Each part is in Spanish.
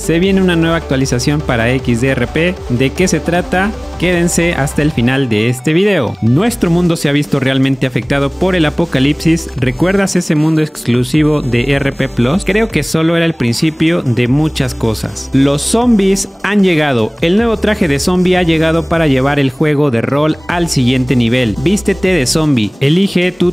se viene una nueva actualización para XDRP. ¿De qué se trata? Quédense hasta el final de este video. Nuestro mundo se ha visto realmente afectado por el apocalipsis. ¿Recuerdas ese mundo exclusivo de RP Plus? Creo que solo era el principio de muchas cosas. Los zombies han llegado. El nuevo traje de zombie ha llegado para llevar el juego de rol al siguiente nivel. Vístete de zombie, elige tu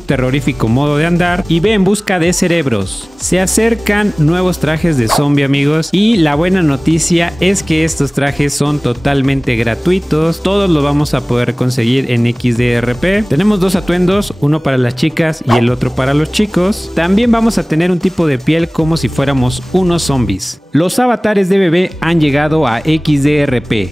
terrorífico modo de andar y ve en busca de cerebros. Se acercan nuevos trajes de zombie amigos y la buena noticia es que estos trajes son totalmente gratuitos todos lo vamos a poder conseguir en XDRP. Tenemos dos atuendos, uno para las chicas y el otro para los chicos. También vamos a tener un tipo de piel como si fuéramos unos zombies. Los avatares de bebé han llegado a XDRP,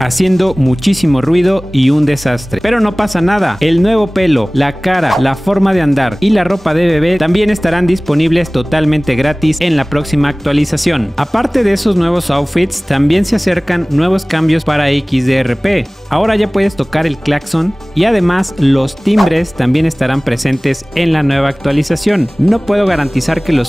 haciendo muchísimo ruido y un desastre. Pero no pasa nada, el nuevo pelo, la cara, la forma de andar y la ropa de bebé también estarán disponibles totalmente gratis en la próxima actualización. Aparte de esos nuevos outfits, también se acercan nuevos cambios para XDRP. Ahora ya puedes tocar el claxon y además los timbres también estarán presentes en la nueva actualización. No puedo garantizar que los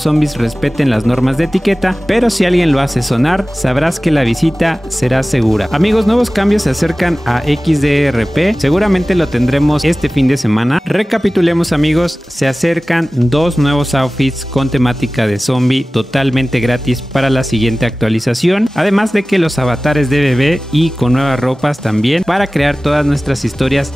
zombies respeten las normas de etiqueta, pero si alguien lo hace sonar, sabrás que la visita será segura. Amigos, nuevos cambios se acercan a XDRP, seguramente lo tendremos este fin de semana. Recapitulemos amigos, se acercan dos nuevos outfits con temática de zombie totalmente gratis para la siguiente actualización, además de que los avatares de bebé y con nuevas ropas también para crear todas nuestras historias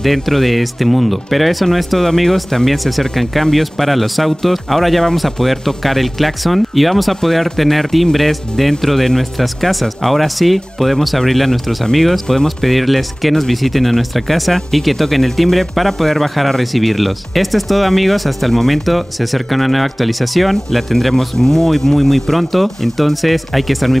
dentro de este mundo. Pero eso no es todo amigos, también se acercan cambios para los autos. Ahora ya vamos a poder tocar el claxon y vamos a poder tener timbres de nuestras casas. Ahora sí, podemos abrirle a nuestros amigos, podemos pedirles que nos visiten a nuestra casa y que toquen el timbre para poder bajar a recibirlos. Esto es todo amigos, hasta el momento se acerca una nueva actualización, la tendremos muy muy muy pronto, entonces hay que estar muy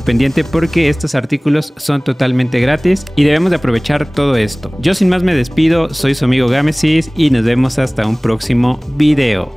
pendiente porque estos artículos son totalmente gratis y debemos de aprovechar todo esto. Yo sin más me despido, soy su amigo Gamesis y nos vemos hasta un próximo video.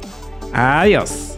Adiós.